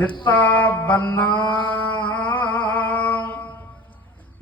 ਦਿੱਤਾ ਬੰਨਾ।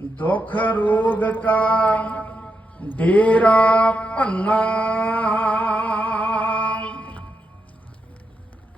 ਦੁਖ ਰੋਗ ਕਾ ਡੇਰਾ ਭੰਨਾ।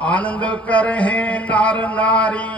ਆਨੰਦ ਕਰਹਿ ਨਰ ਨਾਰੀ।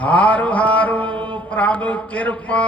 ਹਾਰ ਹਾਰੋ ਪ੍ਰਭ ਕਿਰਪਾ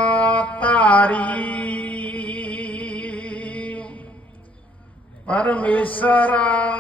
ਧਾਰੀ। ਪਰਮੇਸ਼ਰਾ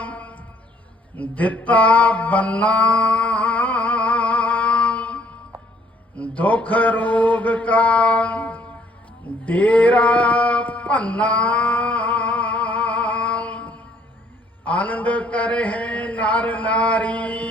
ਦਿੱਤਾ ਬੰਨਾ। ਦੁਖ ਰੋਗ ਕਾ ਡੇਰਾ ਭੰਨਾ। ਆਨੰਦ ਕਰਹਿ ਨਰ ਨਾਰੀ।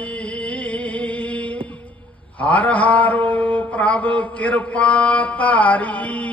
ਹਰ ਹਾਰੋ ਪ੍ਰਭ ਕਿਰਪਾ ਧਾਰੀ।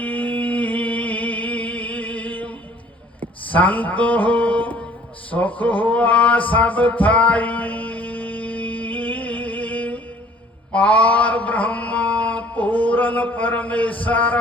ਸੰਤ ਹੋ ਸੁਖ ਹੋਆ ਸਭ ਥਾਈ। ਪਾਰ ਬ੍ਰਹਮ ਪੂਰਨ ਪਰਮੇਸ਼ਰ,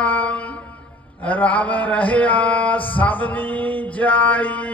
ਰਵ ਰਹਿਆ ਸਭਨੀ ਜਾਈ।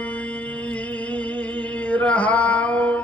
ਰਹਾਉ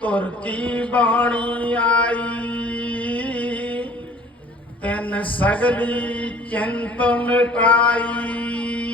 ਤੁਰ ਕੀ ਬਾਣੀ ਆਈ। ਤਿੰਨ ਸਗਲੀ ਚਿੰਤ ਮਿਟਾਈ।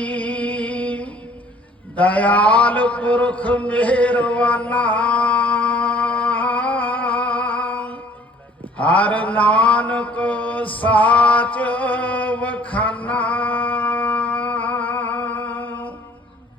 ਦਇਆਲ ਪੁਰਖ ਮਿਹਰਵਾਨਾ ਹਰ ਨਾਨਕ ਸਾਚ ਵਖਾਨਾ।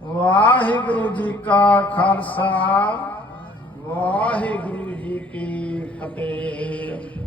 ਵਾਹਿਗੁਰੂ ਜੀ ਕਾ ਖਾਲਸਾ, ਵਾਹਿਗੁਰੂ ਜੀ ਕੀ ਫਤਿਹ।